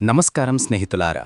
నమస్కారం స్నేహితులారా.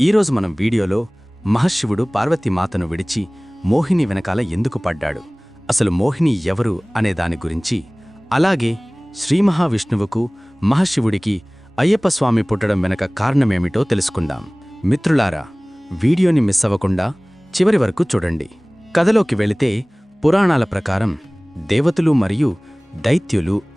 ఈరోజు మనం వీడియోలో మహశివుడు పార్వతీమాతను విడిచి మోహిని వెనకాల ఎందుకు పడ్డాడు? అసలు మోహిని ఎవరు అనే దాని గురించి అలాగే శ్రీ మహావిష్ణువుకు మహశివుడికి అయ్యప్ప స్వామి పుట్టడం వెనక కారణమేమిటో తెలుసుకుందాం. మిత్రులారా వీడియోని మిస్ అవ్వకుండా చివరి వరకు చూడండి. కథలోకి వెళితే పురాణాల ప్రకారం దేవతలు మరియు దైత్యులు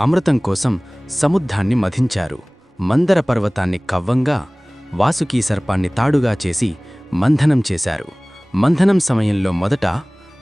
అమృతం కోసం సముద్రాన్ని మధించారు. మందర పర్వతాన్ని కవ్వంగా వాసుకీ సర్పాన్ని తాడుగా చేసి మంథనం చేశారు. మంథనం సమయంలో మొదట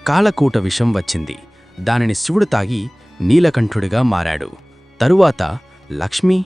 కాలకూట విషం వచ్చింది. దానిని శివుడు తాగి నీలకంఠుడిగా మారాడు. తరువాత లక్ష్మి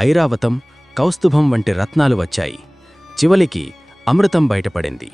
ఐరావతం కౌస్తుభం వంటి రత్నాలు వచ్చాయి. చివలికి అమృతం బయటపడింది.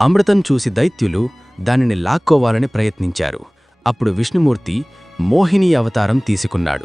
అమృతం చూసి దైత్యులు దానిని లాక్కోవాలని ప్రయత్నించారు. అప్పుడు విష్ణుమూర్తి మోహిని అవతారం తీసుకున్నాడు.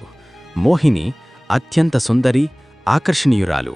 మోహిని అత్యంత సుందరి ఆకర్షణీయురాలు.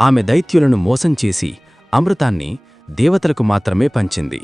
ఆమె దైత్యులను మోసం చేసి అమృతాన్ని దేవతలకు మాత్రమే పంచింది.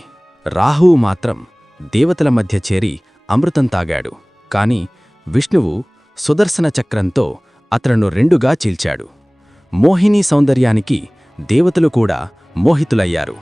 రాహువు మాత్రం దేవతల మధ్య చేరి అమృతం తాగాడు. కాని విష్ణువు సుదర్శన చక్రంతో అతను రెండుగా చీల్చాడు. మోహిని సౌందర్యానికి దేవతలు కూడా మోహితులయ్యారు.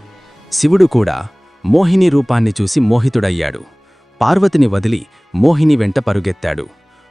శివుడు కూడా మోహిని రూపాన్ని చూసి మోహితుడయ్యాడు. పార్వతిని వదిలి మోహిని వెంట పరుగెత్తాడు.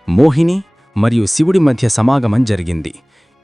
మోహిని మరియు శివుడి మధ్య సమాగమం జరిగింది.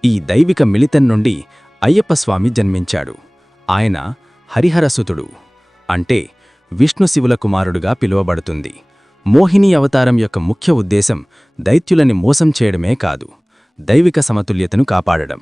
ఈ దైవిక మిళితం నుండి అయ్యప్పస్వామి జన్మించాడు. ఆయన హరిహరసుతుడు. అంటే విష్ణుశివుల కుమారుడుగా పిలువబడుతుంది. మోహిని అవతారం యొక్క ముఖ్య ఉద్దేశం దైత్యులని మోసం చేయడమే కాదు దైవిక సమతుల్యతను కాపాడడం.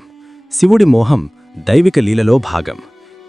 శివుడి మోహం దైవిక లీలలో భాగం.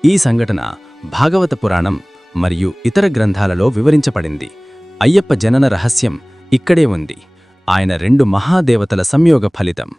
ఈ సంఘటన భాగవత పురాణం మరియు ఇతర గ్రంథాలలో వివరించబడింది. అయ్యప్ప జనన రహస్యం ఇక్కడే ఉంది. ఆయన రెండు మహాదేవతల సంయోగ ఫలితం.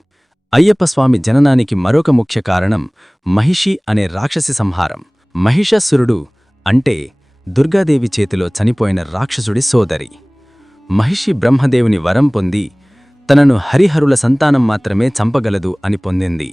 అయ్యప్ప స్వామి జననానికి మరొక ముఖ్య కారణం మహిషి అనే రాక్షసి సంహారం. మహిషాసురుడు అంటే దుర్గాదేవి చేతిలో చనిపోయిన రాక్షసుడి సోదరి. మహిషి బ్రహ్మదేవుని వరం పొంది తనను హరిహరుల సంతానం మాత్రమే చంపగలదు అని పొందింది.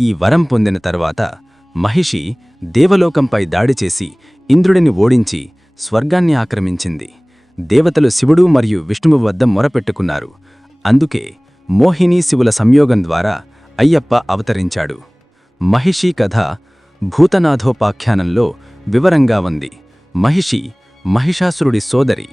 ఈ వరం పొందిన తర్వాత మహిషి దేవలోకంపై దాడి చేసి ఇంద్రుడిని ఓడించి స్వర్గాన్ని ఆక్రమించింది. దేవతలు శివుడు మరియు విష్ణువు వద్ద మొరపెట్టుకున్నారు. అందుకే మోహిని శివుల సంయోగం ద్వారా అయ్యప్ప అవతరించాడు. మహిషి కథ భూతనాథోపాఖ్యానంలో వివరంగా ఉంది. మహిషి మహిషాసురుడి సోదరి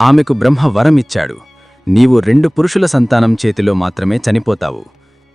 ఆమెకు బ్రహ్మ వరమిచ్చాడు. నీవు రెండు పురుషుల సంతానం చేతిలో మాత్రమే చనిపోతావు.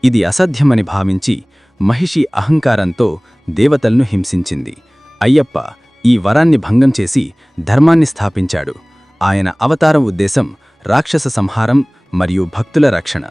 ఇది అసాధ్యమని భావించి మహిషి అహంకారంతో దేవతలను హింసించింది. అయ్యప్ప ఈ వరాన్ని భంగం చేసి ధర్మాన్ని స్థాపించాడు. ఆయన అవతారం ఉద్దేశం రాక్షస సంహారం మరియు భక్తుల రక్షణ.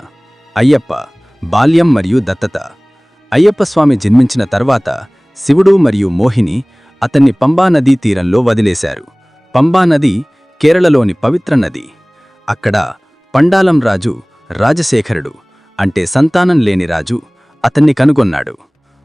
అయ్యప్ప బాల్యం మరియు దత్తత. అయ్యప్ప స్వామి జన్మించిన తర్వాత శివుడు మరియు మోహిని అతన్ని పంబా నదీ తీరంలో వదిలేశారు. పంబా నది కేరళలోని పవిత్ర నది. అక్కడ పండాలం రాజు రాజశేఖరుడు అంటే సంతానం లేని రాజు అతన్ని కనుగొన్నాడు.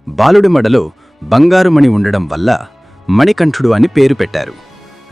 బాలుడి మడలో బంగారుమణి ఉండడం వల్ల మణికంఠుడు అని పేరు పెట్టారు.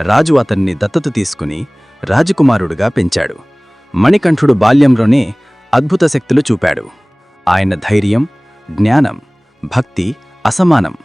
రాజు అతన్ని దత్తత తీసుకుని రాజకుమారుడుగా పెంచాడు. మణికంఠుడు బాల్యంలోనే అద్భుత శక్తులు చూపాడు. ఆయన ధైర్యం జ్ఞానం భక్తి అసమానం.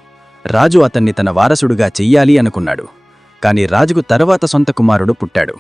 రాజు అతన్ని తన వారసుడుగా చెయ్యాలి అనుకున్నాడు. కాని రాజుకు తర్వాత సొంత కుమారుడు పుట్టాడు.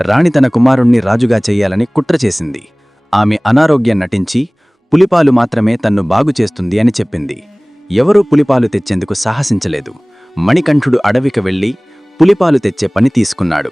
రాణి తన కుమారుణ్ణి రాజుగా చెయ్యాలని కుట్ర చేసింది. ఆమె అనారోగ్యం నటించి పులిపాలు మాత్రమే తన్ను బాగుచేస్తుంది అని చెప్పింది. ఎవరూ పులిపాలు తెచ్చేందుకు సాహసించలేదు. మణికంఠుడు అడవికి వెళ్ళి పులిపాలు తెచ్చే పని తీసుకున్నాడు.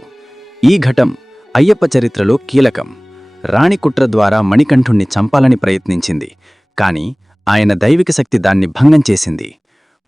ఈ ఘటం అయ్యప్ప చరిత్రలో కీలకం. రాణి కుట్ర ద్వారా మణికంఠుణ్ణి చంపాలని ప్రయత్నించింది. కాని ఆయన దైవిక శక్తి దాన్ని భంగం చేసింది.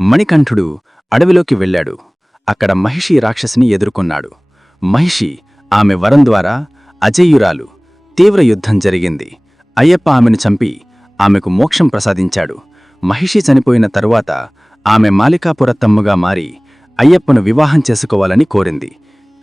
మణికంఠుడు అడవిలోకి వెళ్ళాడు. అక్కడ మహిషి రాక్షసిని ఎదుర్కొన్నాడు. మహిషి ఆమె వరం ద్వారా అజేయురాలు తీవ్ర యుద్ధం జరిగింది. అయ్యప్ప ఆమెను చంపి ఆమెకు మోక్షం ప్రసాదించాడు. మహిషి చనిపోయిన తరువాత ఆమె మాలికాపురత్తమ్ముగా మారి అయ్యప్పను వివాహం చేసుకోవాలని కోరింది.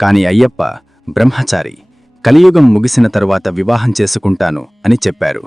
కాని అయ్యప్ప బ్రహ్మచారి కలియుగం ముగిసిన తరువాత వివాహం చేసుకుంటాను అని చెప్పారు.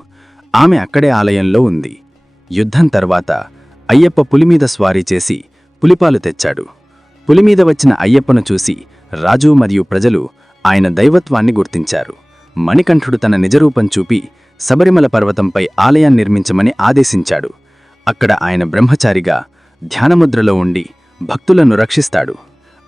ఆమె అక్కడే ఆలయంలో ఉంది. యుద్ధం తర్వాత అయ్యప్ప పులిమీద స్వారీ చేసి పులిపాలు తెచ్చాడు. పులిమీద వచ్చిన అయ్యప్పను చూసి రాజు మరియు ప్రజలు ఆయన దైవత్వాన్ని గుర్తించారు. మణికంఠుడు తన నిజరూపం చూపి శబరిమల పర్వతంపై ఆలయాన్ని నిర్మించమని ఆదేశించాడు. అక్కడ ఆయన బ్రహ్మచారిగా ధ్యానముద్రలో ఉండి భక్తులను రక్షిస్తాడు.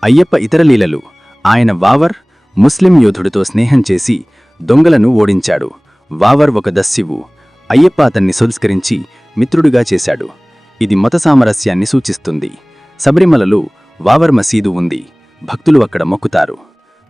అయ్యప్ప ఇతర లీలలు ఆయన వావర్ ముస్లిం యోధుడితో స్నేహం చేసి దొంగలను ఓడించాడు. వావర్ ఒక దస్సివు అయ్యప్ప అతన్ని సంస్కరించి మిత్రుడిగా చేశాడు. ఇది మత సామరస్యాన్ని సూచిస్తుంది. శబరిమలలో వావర్ మసీదు ఉంది. భక్తులు అక్కడ మొక్కుతారు.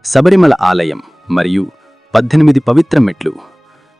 శబరిమల ఆలయం మరియు పద్దెనిమిది పవిత్ర మెట్లు.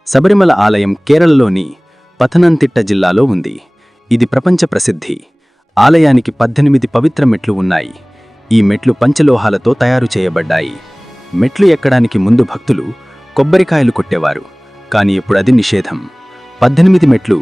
శబరిమల ఆలయం కేరళలోని పథనంతిట్ట జిల్లాలో ఉంది. ఇది ప్రపంచ ప్రసిద్ధి. ఆలయానికి పద్దెనిమిది పవిత్ర మెట్లు ఉన్నాయి. ఈ మెట్లు పంచలోహాలతో తయారు చేయబడ్డాయి. మెట్లు ఎక్కడానికి ముందు భక్తులు కొబ్బరికాయలు కొట్టేవారు. కానీ ఇప్పుడు అది నిషేధం. పద్దెనిమిది మెట్లు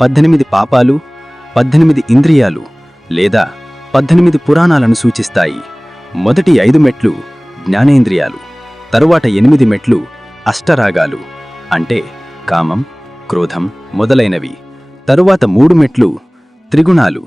పద్దెనిమిది పాపాలు పద్దెనిమిది ఇంద్రియాలు లేదా పద్దెనిమిది పురాణాలను సూచిస్తాయి. మొదటి ఐదు మెట్లు జ్ఞానేంద్రియాలు తరువాత ఎనిమిది మెట్లు అష్టరాగాలు అంటే కామం క్రోధం మొదలైనవి. తరువాత మూడు మెట్లు త్రిగుణాలు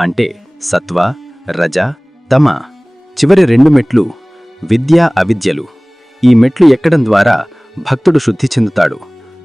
అంటే సత్వ రజ తమ. చివరి రెండు మెట్లు విద్యా అవిద్యలు. ఈ మెట్లు ఎక్కడం ద్వారా భక్తుడు శుద్ధి చెందుతాడు.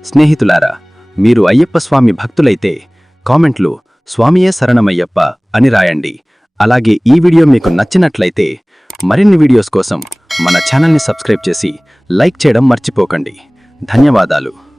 స్నేహితులారా మీరు అయ్యప్ప స్వామి భక్తులైతే కామెంట్లు స్వామియే శరణమయ్యప్ప అని రాయండి. అలాగే ఈ వీడియో మీకు నచ్చినట్లయితే మరిన్ని వీడియోస్ కోసం మన ఛానల్ని సబ్స్క్రైబ్ చేసి లైక్ చేయడం మర్చిపోకండి. ధన్యవాదాలు.